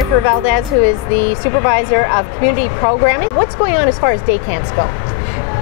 Valdez, who is the supervisor of community programming. What's going on as far as day camps go?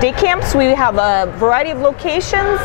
Day camps, we have a variety of locations.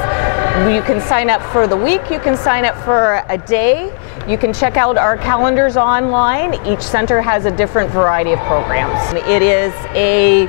You can sign up for the week, you can sign up for a day. You can check out our calendars online. Each center has a different variety of programs. It is a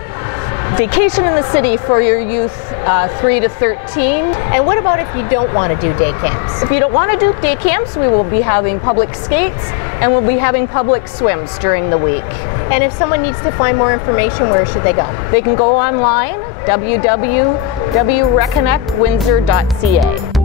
vacation in the city for your youth uh, 3 to 13. And what about if you don't want to do day camps? If you don't want to do day camps, we will be having public skates and we'll be having public swims during the week. And if someone needs to find more information, where should they go? They can go online, www.reconnectwindsor.ca.